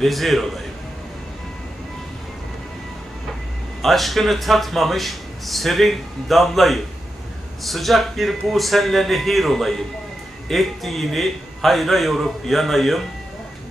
vezir olayım. Aşkını tatmamış serin damlayım. Sıcak bir bu senle nehir olayım. Ettiğini hayra yorup yanayım.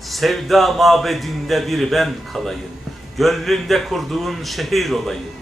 Sevda mabedinde bir ben kalayım. Gönlünde kurduğun şehir olayım.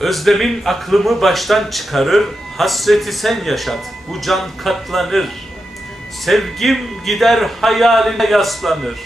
Özlemin aklımı baştan çıkarır, hasreti sen yaşat, bu can katlanır. Sevgim gider hayaline yaslanır.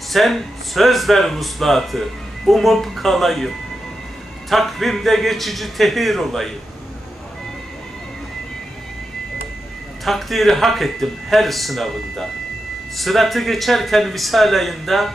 Sen söz ver vuslatı, umup kalayım. Takvimde geçici tehir olayım. Takdiri hak ettim her sınavında. Sıratı geçerken visal ayında,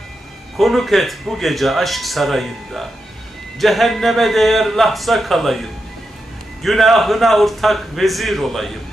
konuk et bu gece aşk sarayında. Cehenneme değer lahza kalayım. Günahına ortak vezir olayım.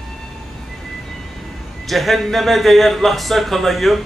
Cehenneme değer lahza kalayım.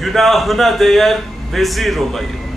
Günahına değer vezir olayım.